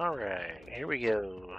Alright, here we go.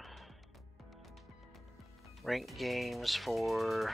Rank games for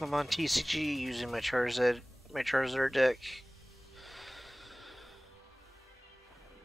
I'm on TCG using my Charizard my Charizard deck.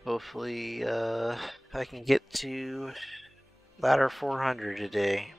Hopefully uh, I can get to ladder 400 today.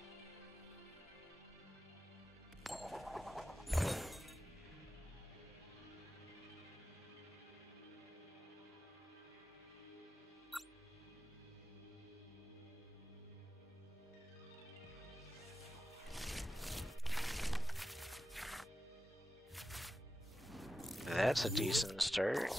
That's a decent start.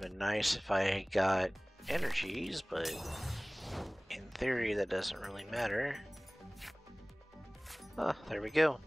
Been nice if I had got energies, but in theory that doesn't really matter. Ah, there we go.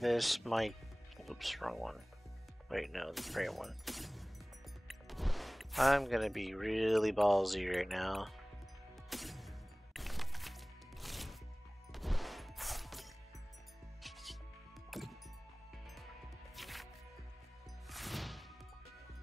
This might... Oops, wrong one. Wait, no, the right one. I'm gonna be really ballsy right now.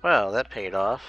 Well, that paid off.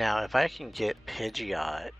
Now, if I can get Pidgeot...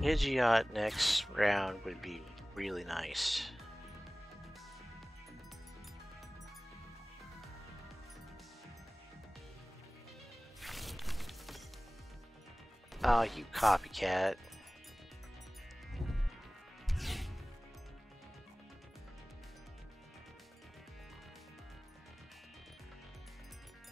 Pidgeot next round would be really nice. Oh, you copycat.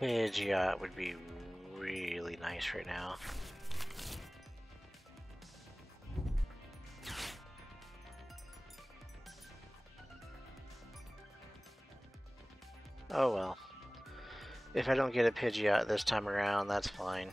Pidgeot would be really nice right now. Oh well. If I don't get a Pidgeot this time around, that's fine.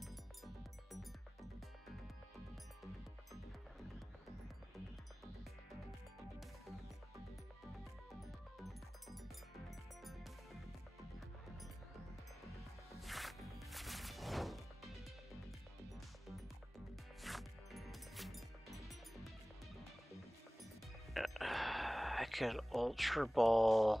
Could Ultra Ball.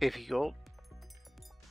If you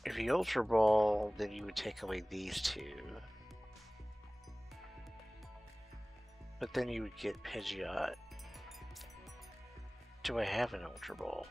if you Ultra Ball, then you would take away these two. But then you would get Pidgeot. Do I have an Ultra Ball?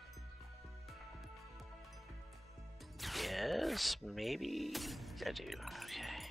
Yes, maybe I do. Okay.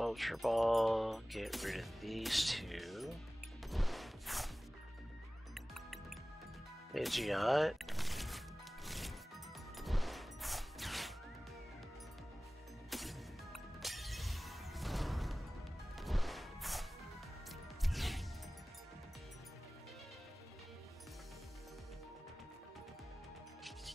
Ultra Ball, get rid of these two. Pidgeot.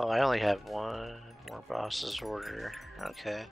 Oh, I only have one more boss's order. Okay.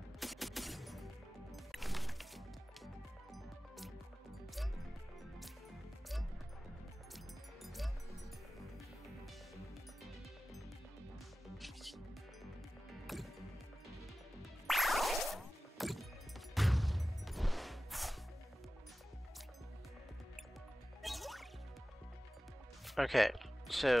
Okay, so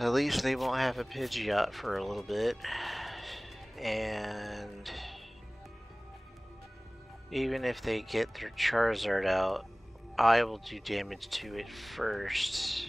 at least they won't have a Pidgeot for a little bit. And even if they get their Charizard out, I will do damage to it first.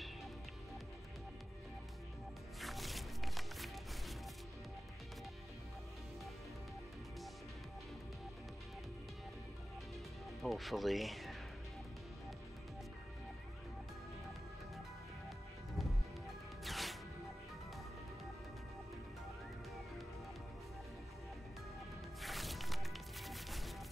Hopefully.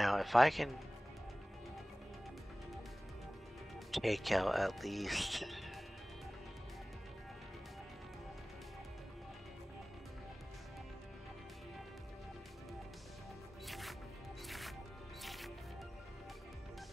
Now, if I can take out at least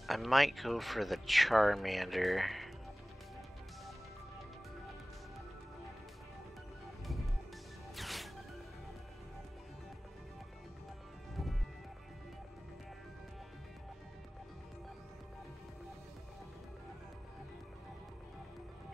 I might go for the Charmander.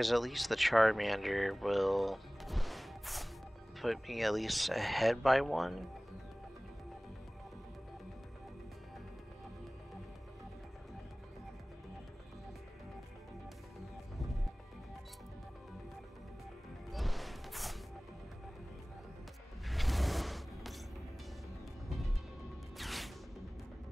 Because at least the Charmander will put me at least ahead by one.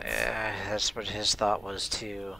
that's what his thought was too.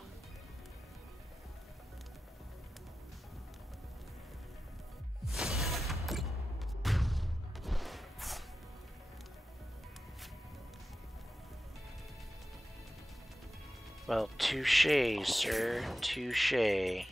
Touche, sir. Touche.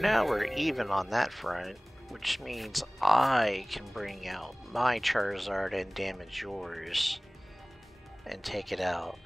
Now we're even on that front, which means I can bring out my Charizard and damage yours and take it out.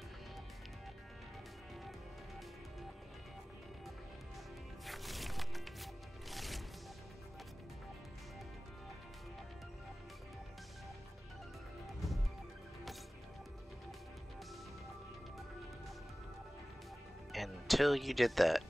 Until you did that.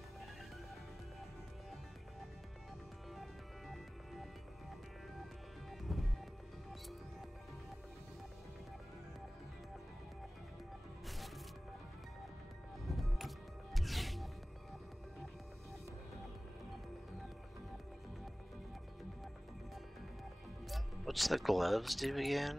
What's the gloves do again?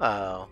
Oh.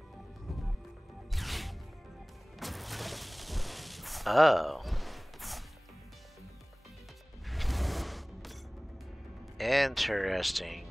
Oh. Interesting.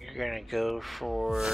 You're gonna go for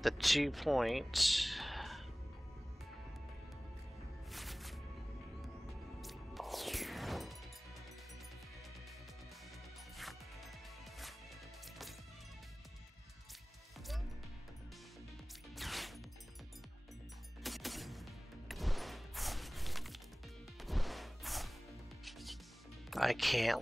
the two points.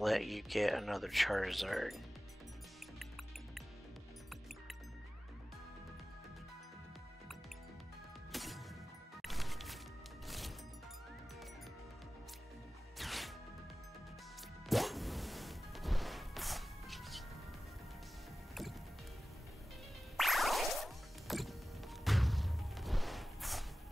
Let you get another Charizard.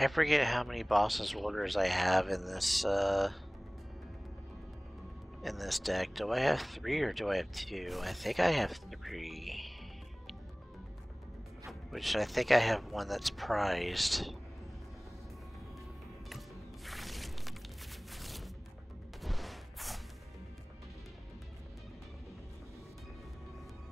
I forget how many bosses orders I have in this uh in this deck. Do I have three or do I have two? I think I have three. Which I think I have one that's prized.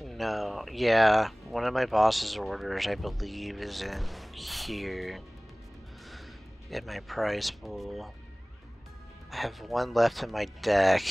No, yeah, one of my boss's orders, I believe, is in here. In my prize pool. I have one left in my deck.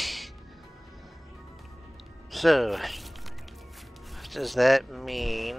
So, does that mean...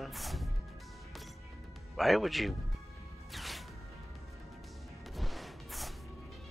Why would you...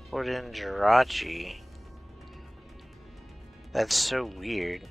Put in Jirachi? That's so weird.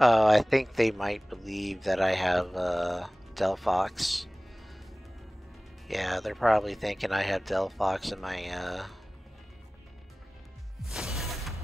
Uh, I think they might believe that I have uh, Delphox. Yeah, they're probably thinking I have Delphox in my uh,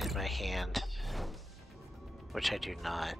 in my hand, which I do not.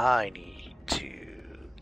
I need to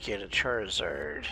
get a Charizard.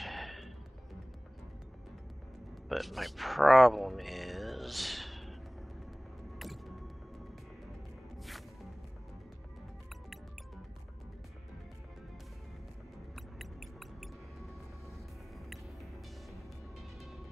But my problem is...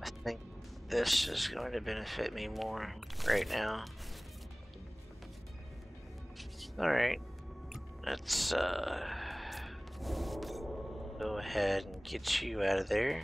I think this is going to benefit me more right now. Alright. Let's, uh ahead and get you out of there.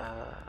Uh,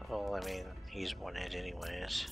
well, I mean, he's one hit anyways.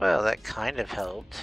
Well, that kind of helped.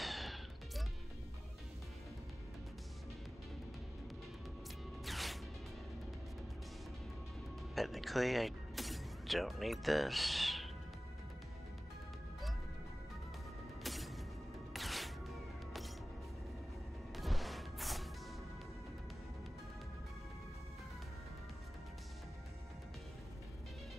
This.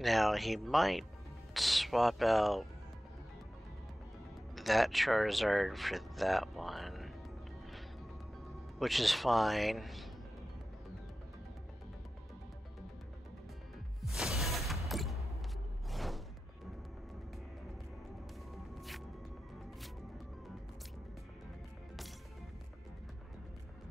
Now, he might swap out that Charizard for that one, which is fine.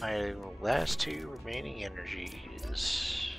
My last two remaining energies.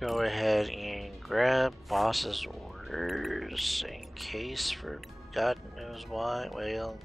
go ahead and grab boss's orders in case for God knows why. Well,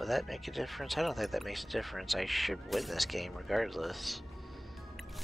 will that make a difference? I don't think that makes a difference. I should win this game regardless.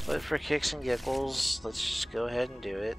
But for kicks and giggles, let's just go ahead and do it.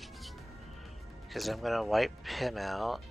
Because I'm going to wipe him out.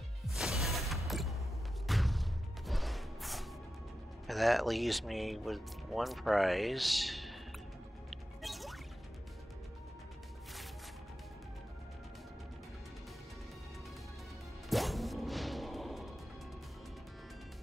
And that leaves me with one prize.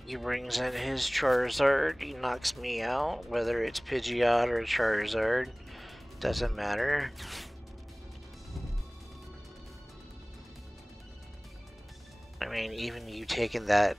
He brings in his Charizard, he knocks me out, whether it's Pidgeot or Charizard, doesn't matter. I mean, even you taking that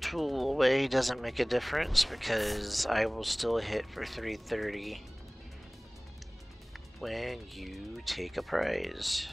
tool away doesn't make a difference because I will still hit for 330 when you take a prize.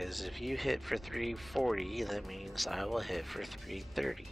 Because if you hit for 340, that means I will hit for 330.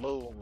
Boom.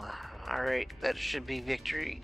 Alright, that should be victory.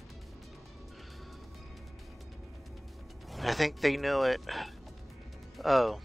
I think they know it. Oh.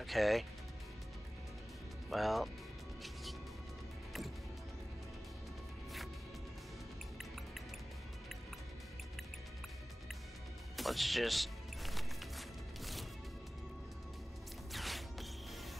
Okay. Well. Let's just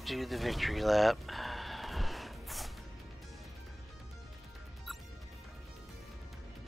do the victory lap.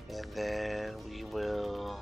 And then we will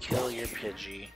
kill your Pidgey.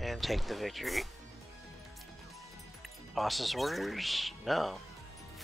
And take the victory. Boss's orders? No.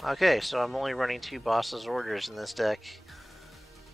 Okay, so I'm only running two boss's orders in this deck.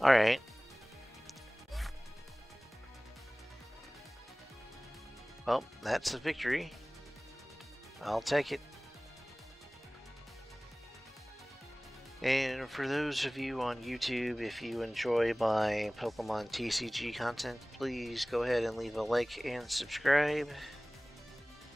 Alright. Well, that's a victory. I'll take it. And for those of you on YouTube, if you enjoy my Pokemon TCG content, please go ahead and leave a like and subscribe.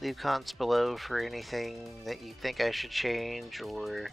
Leave comments below for anything that you think I should change or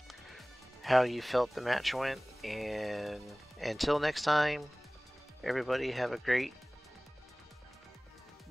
how you felt the match went. And until next time, everybody have a great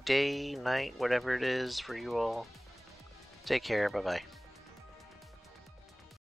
day, night, whatever it is for you all. Take care. Bye bye.